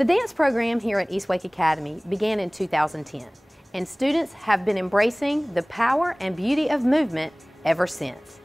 The dance program here at East Wake Academy began in 2010, and students have been embracing the power and beauty of movement ever since.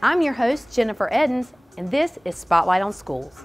I'm your host, Jennifer Edens, and this is Spotlight on Schools.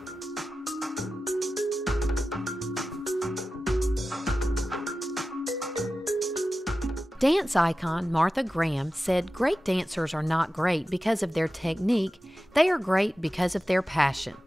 Dance icon Martha Graham said great dancers are not great because of their technique, they are great because of their passion.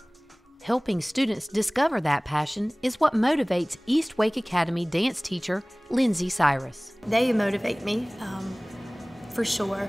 Helping students discover that passion is what motivates East Wake Academy dance teacher Lindsay Cyrus. They motivate me um, for sure.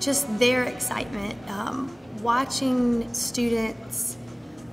Just their excitement, um, watching students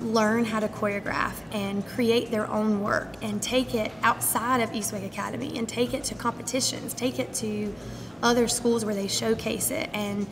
learn how to choreograph and create their own work and take it outside of East Wake Academy and take it to competitions, take it to other schools where they showcase it and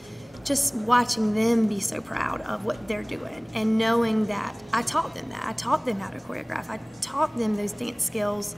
just watching them be so proud of what they're doing and knowing that I taught them that. I taught them how to choreograph. I taught them those dance skills.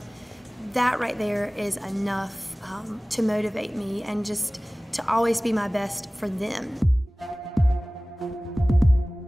That right there is enough um, to motivate me and just to always be my best for them.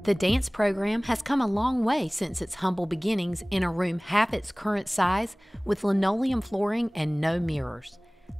The dance program has come a long way since its humble beginnings in a room half its current size with linoleum flooring and no mirrors.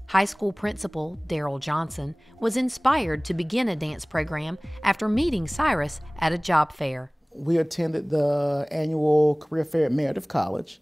High school principal Daryl Johnson was inspired to begin a dance program after meeting Cyrus at a job fair. We attended the annual career fair at Meredith College,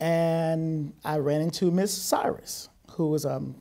and I ran into Miss Cyrus, who was um,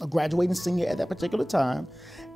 a graduating senior at that particular time,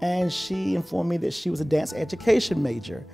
and she informed me that she was a dance education major.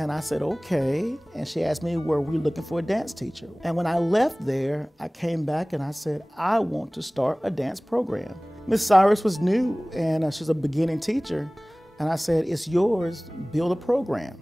And I said, okay. And she asked me, were we looking for a dance teacher? And when I left there, I came back and I said, I want to start a dance program. Miss Cyrus was new and uh, she's a beginning teacher. And I said, It's yours, build a program.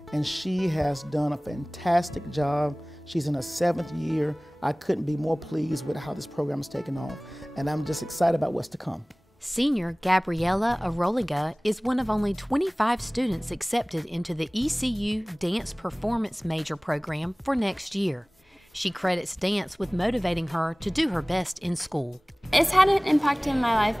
And she has done a fantastic job. She's in her seventh year. I couldn't be more pleased with how this program is taking off. And I'm just excited about what's to come. Senior Gabriella Aroliga is one of only 25 students accepted into the ECU Dance Performance Major program for next year. She credits dance with motivating her to do her best in school. It's had an impact in my life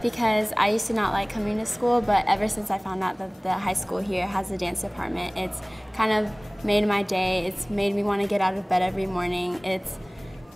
because I used to not like coming to school, but ever since I found out that the high school here has a dance department, it's kind of made my day. It's made me want to get out of bed every morning. It's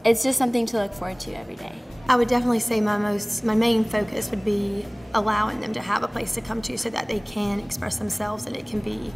it's just something to look forward to every day. I would definitely say my most my main focus would be allowing them to have a place to come to so that they can express themselves and it can be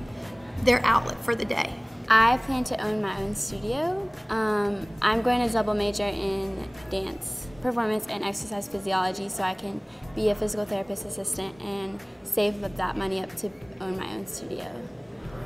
their outlet for the day. I plan to own my own studio. Um, I'm going to double major in dance, performance, and exercise physiology so I can be a physical therapist assistant and save up that money up to own my own studio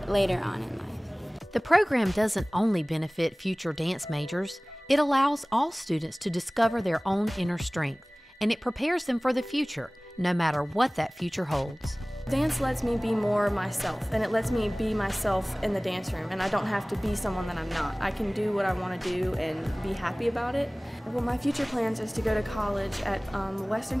later on in life. The program doesn't only benefit future dance majors, it allows all students to discover their own inner strength, and it prepares them for the future, no matter what that future holds. Dance lets me be more myself, and it lets me be myself in the dance room, and I don't have to be someone that I'm not. I can do what I want to do and be happy about it. Well, my future plans is to go to college at um, Western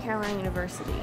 Carolina University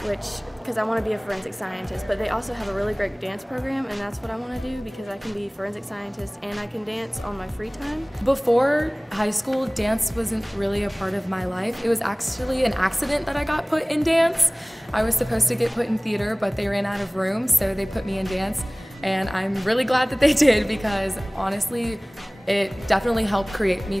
which because I want to be a forensic scientist, but they also have a really great dance program, and that's what I want to do because I can be forensic scientist and I can dance on my free time. Before high school, dance wasn't really a part of my life. It was actually an accident that I got put in dance. I was supposed to get put in theater, but they ran out of room, so they put me in dance. And I'm really glad that they did because honestly, it definitely helped create me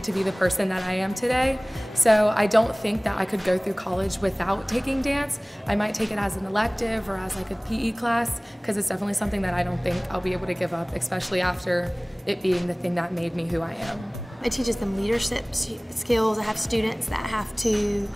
to be the person that I am today. So I don't think that I could go through college without taking dance. I might take it as an elective or as like a PE class because it's definitely something that I don't think I'll be able to give up, especially after it being the thing that made me who I am. It teaches them leadership skills. I have students that have to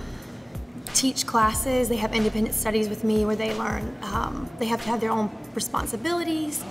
teach classes. They have independent studies with me where they learn, um, they have to have their own responsibilities,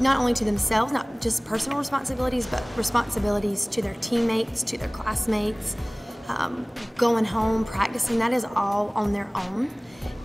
not only to themselves, not just personal responsibilities, but responsibilities to their teammates, to their classmates, um, going home, practicing, that is all on their own.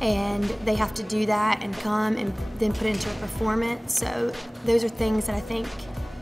And they have to do that and come and then put it into a performance. So those are things that I think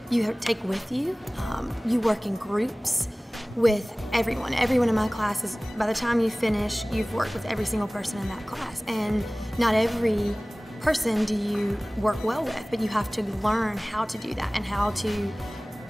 you take with you. Um, you work in groups with everyone. Everyone in my class is, by the time you finish, you've worked with every single person in that class. And not every person do you work well with, but you have to learn how to do that and how to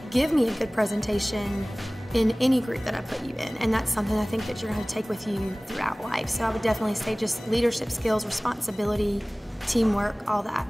give me a good presentation in any group that I put you in. And that's something I think that you're going to take with you throughout life. So I would definitely say just leadership skills, responsibility, teamwork, all that.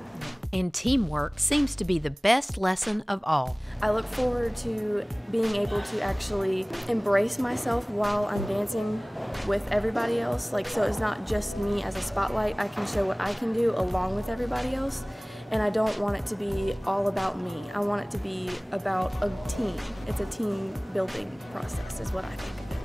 And teamwork seems to be the best lesson of all. I look forward to being able to actually embrace myself while I'm dancing with everybody else. Like, so it's not just me as a spotlight, I can show what I can do along with everybody else. And I don't want it to be all about me. I want it to be about a team. It's a team building process, is what I think of it.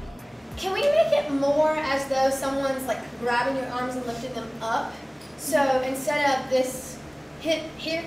Can we make it more as though someone's like grabbing your arms and lifting them up? So instead of this hip here,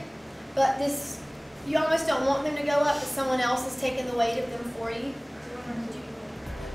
but this, you almost don't want them to go up, but someone else is taking the weight of them for you.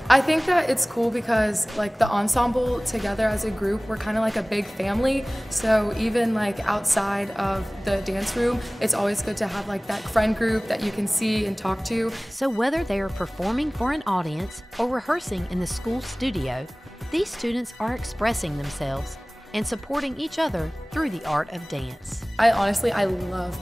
I think that it's cool because like the ensemble together as a group, we're kind of like a big family. So even like outside of the dance room, it's always good to have like that friend group that you can see and talk to. So whether they are performing for an audience or rehearsing in the school studio, these students are expressing themselves and supporting each other through the art of dance. I honestly, I love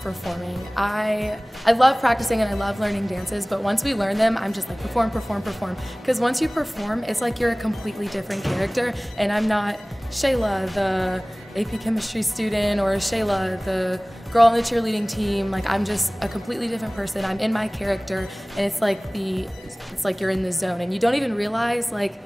performing. I I love practicing and I love learning dances, but once we learn them, I'm just like perform, perform, perform. Because once you perform, it's like you're a completely different character, and I'm not Shayla, the AP chemistry student, or Shayla, the girl on the cheerleading team. Like I'm just a completely different person. I'm in my character, and it's like the it's like you're in the zone, and you don't even realize like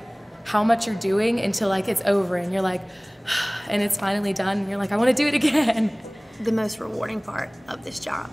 how much you're doing until like it's over, and you're like and it's finally done and you're like, I want to do it again. The most rewarding part of this job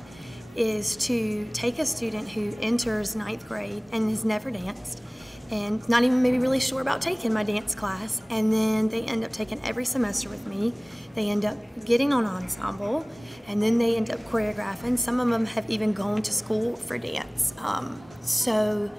is to take a student who enters ninth grade and has never danced and not even maybe really sure about taking my dance class and then they end up taking every semester with me. They end up getting on ensemble and then they end up choreographing. Some of them have even gone to school for dance. Um, so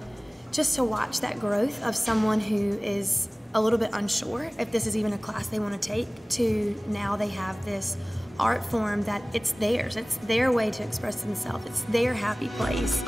just to watch that growth of someone who is a little bit unsure if this is even a class they want to take to now they have this art form that it's theirs. It's their way to express themselves. It's their happy place.